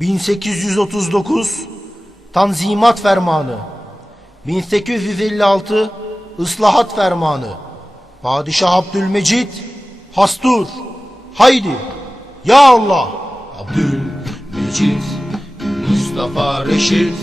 1839 Tanzimat Fermanı. 1856 Islahat Fermanı. Padişah Abdülmecit Hastur. Haydi Ya Allah! Abdülmecit Mustafa Reşit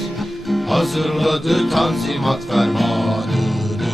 hazırladı Tanzimat Fermanı'nı.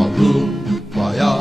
Avrupa'ya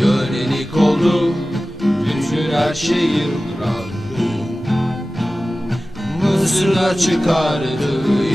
yönelik oldu. Bütün her şey yıprandı Mısır'da çıkardı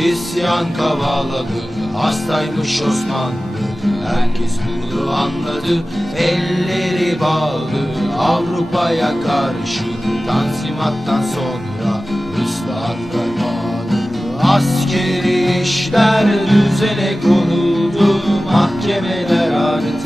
isyan kavaladı Hastaymış Osmanlı. Herkes bunu anladı Elleri bağlı Avrupa'ya karşı. Tanzimattan sonra ıslahat fermanı. Askeri işler düzene konuldu Mahkemeler artık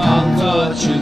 halka açık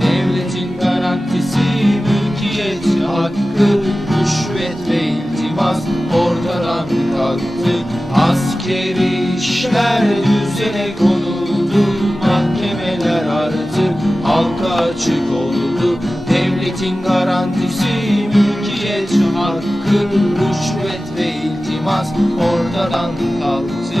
iltimas ortadan kalktı Askeri işler düzene konuldu Mahkemeler artık halka açık oldu. Devletin garantisi mülkiyet hakkı Rüşvet ve iltimas ortadan kalktı.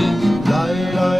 Lay lay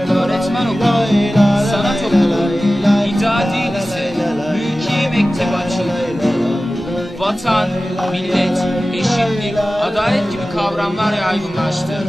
Vatan, millet, eşitlik, adalet gibi kavramlar yaygınlaştı.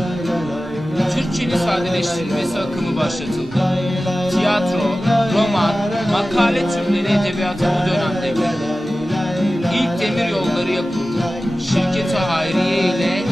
Türkçenin sadeleştirilmesi akımı başlatıldı. Tiyatro, roman, makale türleri edebiyatı bu dönemde girdi. İlk demir yolları yapıldı. Şirket-i Hayriye ile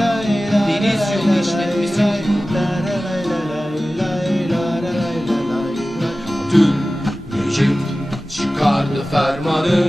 deniz yolu işletmesi kuruldu. Abdülmecit çıkardı fermanı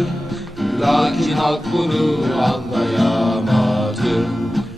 Lakin halk bunu anlayamadı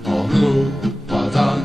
Avrupa'dan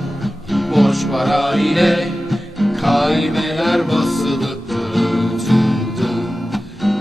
borç para ile Kaimeler basılı dağıtıldı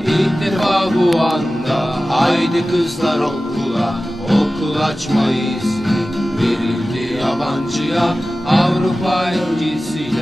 İlk defa bu anda Haydi kızlar okula Okul açma izni Verildi yabancıya. Avrupa etkisiyle